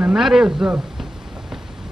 and that is, uh,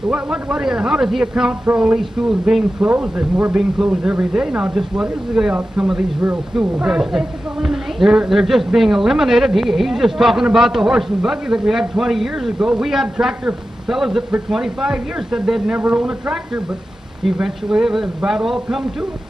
what, what, what, is- how does he account for all these schools being closed? There's more being closed every day now. Just what is the outcome of these rural schools? Of elimination. They're, they're just being eliminated. He, he's just talking about the horse and buggy that we had 20 years ago. We had tractor fellows that for 25 years said they'd never own a tractor, but eventually it about all come to it.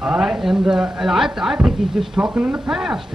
I, And, uh, and I, I think he's just talking in the past.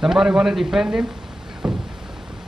somebody want to defend him?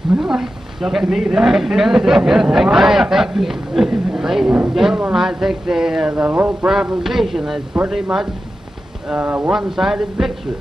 Well, I, It's up to me then. Kenneth, take I think, ladies and gentlemen, I think the, the whole proposition is pretty much uh, one-sided picture.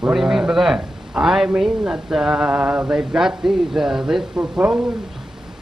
What do you mean by that? I mean that uh, they've got these, uh, this proposed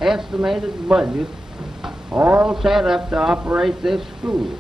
estimated budget all set up to operate this school.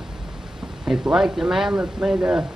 It's like the man that's made a,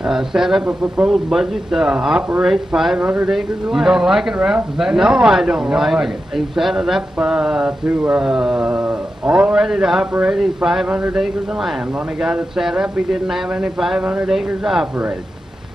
uh, set up a proposed budget to operate 500 acres of land. You don't like it, Ralph? Is that it? No, I don't You like it. He set it up uh, to, uh, all ready to operate his 500 acres of land. When he got it set up, he didn't have any 500 acres to operate.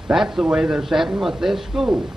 That's the way they're setting with this school.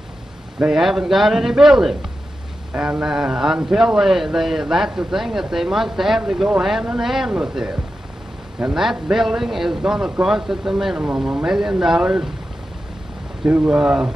They haven't got any building. And uh, until they, they, that's the thing that they must have to go hand in hand with this. And that building is going to cost at the minimum a million dollars to uh,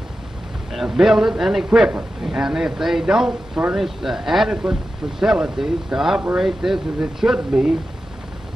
uh, build it and equip it. And if they don't furnish the adequate facilities to operate this as it should be,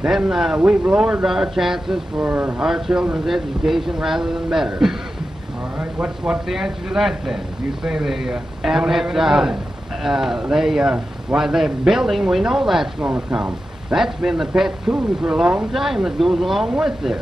then uh, we've lowered our chances for our children's education rather than better. All right, what's, what's the answer to that then? You say they, uh, And don't have any uh, building. uh, they, uh, why, they're building, we know that's gonna come. That's been the pet coon for a long time that goes along with this.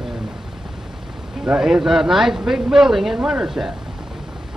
There is a nice big building in Winterset.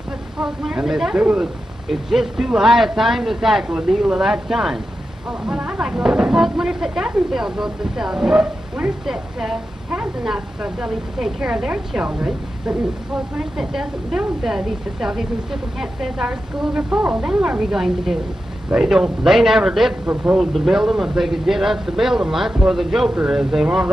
But suppose And it's doesn't. too, it's just too high a time to tackle a deal of that kind. Well, I'd like to know suppose Winterset doesn't build those facilities. Winterset uh, has enough uh, buildings to take care of their children, but suppose Winterset doesn't build uh, these facilities and Superintendent says our schools are full, then what are we going to do? They don't, they never did propose to build them if they could get us to build them. That's where the joker is. They want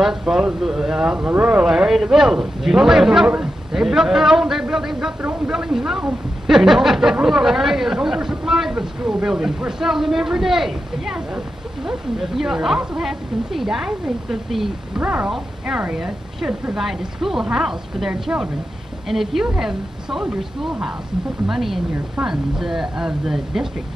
us fellows out in the rural area to build them. well, they built, they built their own, they built, they've got their own buildings now. You know, the rural area is oversupplied with school buildings. We're selling them every day. Yes, but listen, you also have to concede, I think that the rural area should provide a schoolhouse for their children. And if you have sold your schoolhouse and put the money in your funds, uh, of the district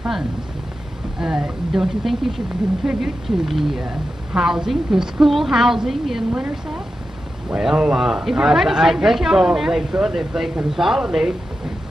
funds, uh, don't you think you should contribute to the, uh, housing, to school housing in Winterset? Well, uh, If you're I, going to I your think so, there- they should if they consolidate,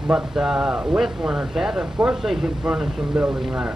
but, uh, with Winterset, of course they should furnish some building there.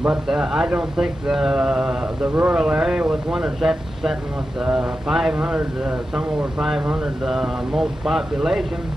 But, uh, I don't think the, the rural area with Winterset setting with, uh, five hundred, uh, some over five hundred, uh, most population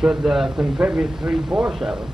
should, uh, contribute three-fourths of it.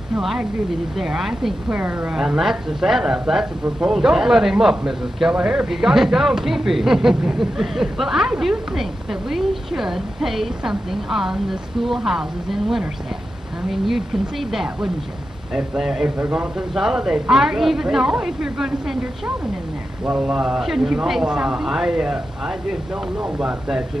No, I agree with you there. I think where, uh, And that's the setup, that's the proposal. Don't setup. let him up, Mrs. Kelleher. If you got him down, keep him. Well, I do think that we should pay something on the schoolhouses in Winterset. I mean, you'd concede that, wouldn't you? If they're, if they're gonna consolidate. they Or even, pay no, that. if you're going to send your children in there. Well, uh, Shouldn't you you know, pay uh. I, uh, I just don't know about that. You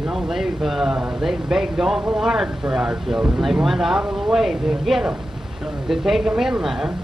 know, they've, uh, they've begged awful hard for our children. They went out of the way to get them, to take them in there.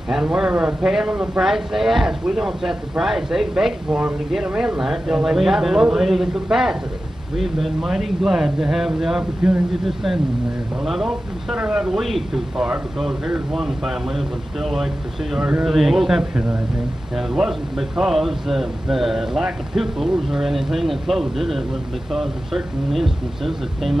And we're uh, paying them the price they ask. We don't set the price. They beg for them to get them in there till they've got been loaded to the capacity. We've been mighty glad to have the opportunity to send them there. Well, now don't consider that we too far, because here's one family that would still like to see our You're school the open. exception, I think. And it wasn't because of the lack of pupils or anything that closed it, it was because of certain instances that came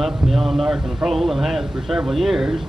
up beyond our control and has for several years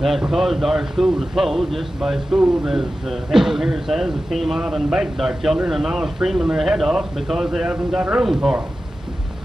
that caused our school to close just by schools, as uh, Helen here says, that came out and begged our children and now are screaming their head off because they haven't got room for them.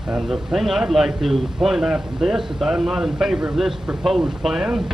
And the thing I'd like to point out to this, is I'm not in favor of this proposed plan.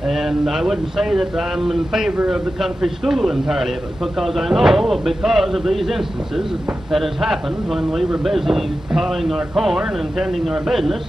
And I wouldn't say that I'm in favor of the country school entirely, because I know, because of these instances that has happened when we were busy plowing our corn and tending our business,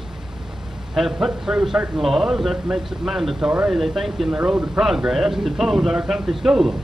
have put through certain laws that makes it mandatory, they think, in the road to progress to close our country schools.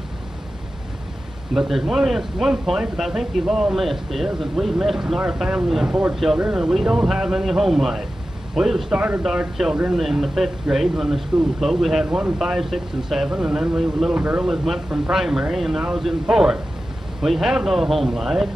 But there's one, one point that I think you've all missed is that we've missed in our family of four children and we don't have any home life. We've started our children in the fifth grade when the school closed. We had one five, six, and seven, and then we a little girl that went from primary, and now is in fourth. We have no home life,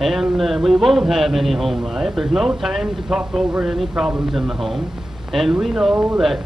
and uh, we won't have any home life. There's no time to talk over any problems in the home, and we know that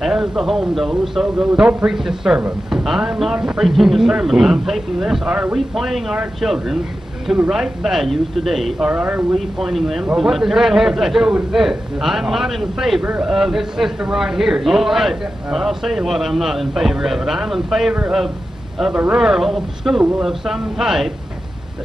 as the home goes, so goes. Don't preach a sermon. I'm not preaching a sermon. I'm taking this. Are we pointing our children to right values today, or are we pointing them Well, to what does that have to do with this? I'm not in favor of. This system right here, All like right, that? well, I'll say what I'm not in favor of it. I'm in favor of, of a rural school of some type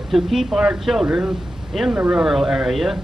to keep our children in the rural area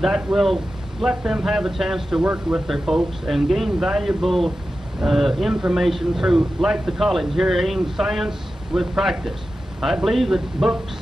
that will let them have a chance to work with their folks and gain valuable uh, information through, like the college here, aims science with practice. I believe that books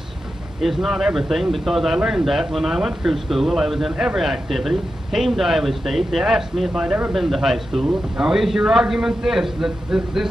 is not everything because I learned that when I went through school. I was in every activity, came to Iowa State. They asked me if I'd ever been to high school. Now, is your argument this, that this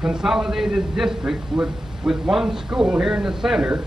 consolidated district would, with one school here in the center,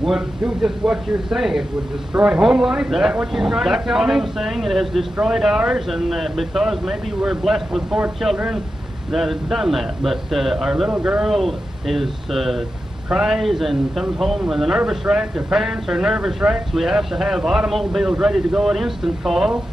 would do just what you're saying? It would destroy home life? Is that what you're trying to That's tell what me? I'm saying. It has destroyed ours, and uh, because maybe we're blessed with four children, that it's done that. But uh, our little girl is uh, cries and comes home with a nervous wreck. Her parents are nervous wrecks. We have to have automobiles ready to go at instant call.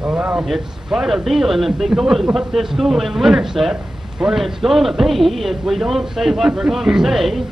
Well, now, It's quite a deal, and if they go and put this school in Winterset, where it's going to be, if we don't say what we're going to say,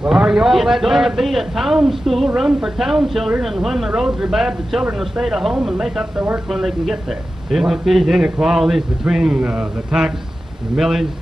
well, are you all it's that going to be a town school run for town children, and when the roads are bad, the children will stay at home and make up their work when they can get there. Isn't it these inequalities between uh, the tax, the millage,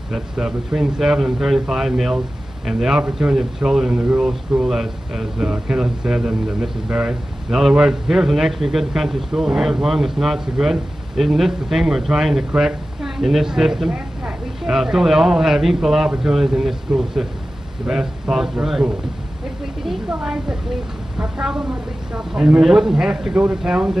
that's uh, between seven and thirty-five mills, and the opportunity of children in the rural school, as, as uh, Kenneth said and uh, Mrs. Berry? In other words, here's an extra good country school, and here's one that's not so good. Isn't this the thing we're trying to correct in this system? That's right, we should Uh, so they all have equal opportunities in this school system, the best possible right. school. If we could equalize it, we, our problem would be solved. And we wouldn't have to go to town to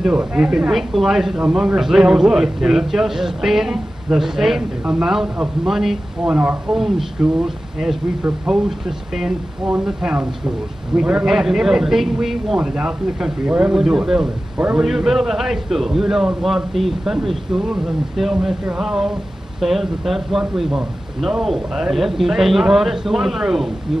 do it. We That's could right. equalize it among I we ourselves would, if we just Yes. spend the same amount of money on our own schools as we propose to spend on the town schools. We Where could would have you build it? everything we wanted out in the country if Where we would would you do it. build it? Where will you build a high school? You don't want these country schools, and still Mr. Howell says that that's what we want. No, I Yes, didn't you say say you not want just schools. one room. You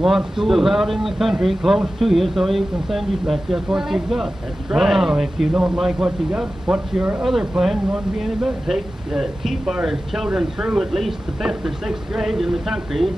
want schools Schools. out in the country, close to you, so you can send you, that's just what you've got. That's Well, right. now, if you don't like what you got, what's your other plan going to be any better? Take, uh, keep our children through at least the fifth or sixth grade in the country,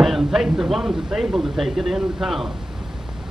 and take the ones that's able to take it in the town.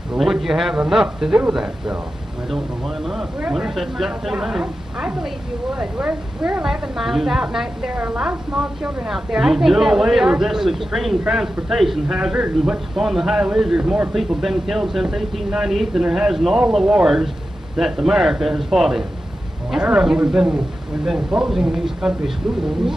Well, Would you have enough to do that, though? I don't know why not. We're Winterset's 11 got too miles many. out. I believe you would. We're, we're 11 miles You- out, and I, there are a lot of small children out there. I You think do that would away our with this solution. extreme transportation hazard, in which upon the highways, there's more people been killed since eighteen ninety-eight than there has in all the wars that America has fought in. Well, That's Aaron, what you- we've been, we've been closing these country schools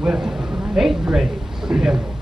with eighth grades, Kendall.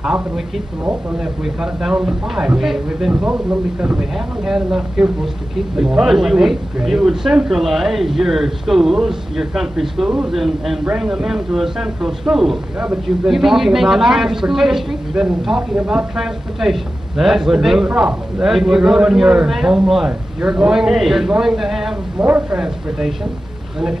How could we keep them open if we cut it down to five? We, we've been closing them because we haven't had enough pupils to keep them Because open you with eighth would, grade. you would centralize your schools, your country schools, and, and bring them into a central school. Yeah, but you've You been mean talking you'd make a about larger school transportation. district? You've been talking about transportation. That That's the would big ruin- problem. That If you would go to ruin your that, home life. You're going, Okay. you're going to have more transportation than if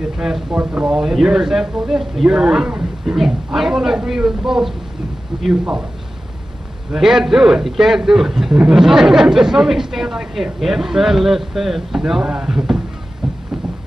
you transport them all into You're- a central district. you're- I'm, I'm gonna agree with both you fellows. You can't do it, you can't do To some- it. To some extent, I can. Can't straddle this fence. No. Uh,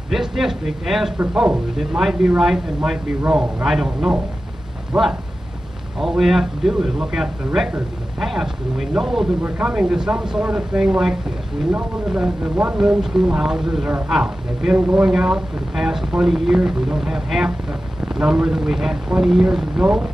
this district, as proposed, it might be right, it might be wrong, I don't know. But, all we have to do is look at the record of the past, and we know that we're coming to some sort of thing like this. We know that the, the one-room schoolhouses are out. They've been going out for the past twenty years. We don't have half the number that we had twenty years ago.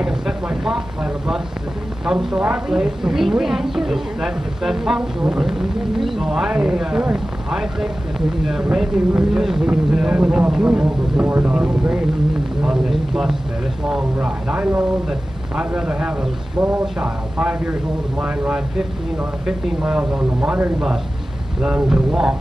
Uh, I can set my clock by the bus that comes to our place. We can, sure It's that, it's that punctual. So I, uh, I think that, uh, maybe we're just, uh, going little overboard on, on this bus, there, this long ride. I know that I'd rather have a small child, five years old of mine, ride fifteen, on- fifteen miles on the modern bus than to walk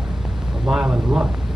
a mile and a month.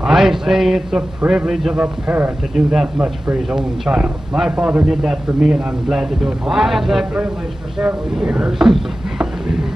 I say it's a privilege of a parent to do that much for his own child. My father did that for me, and I'm glad to do it for Well, I had that privilege for several years.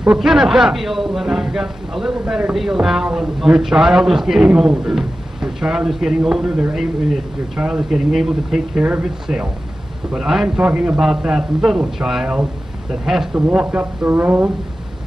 Well, Kenneth, I uh, feel that I've got a little better deal now than. Your child is getting older. Your child is getting older, they're able, your child is getting able to take care of itself. But I'm talking about that little child that has to walk up the road,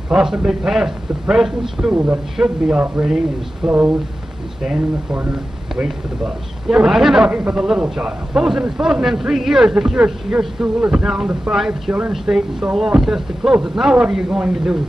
possibly past the present school that should be operating is closed, stand in the corner, wait for the bus. Yeah, but I'm Kenneth- talking for the little child. Supposing, supposing in three years that your, your school is down to five children, state and so law says to close it. Now what are you going to do?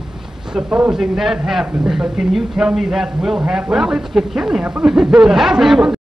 Supposing that happens, but can you tell me that will happen? Well, it's, it can happen. It has happened.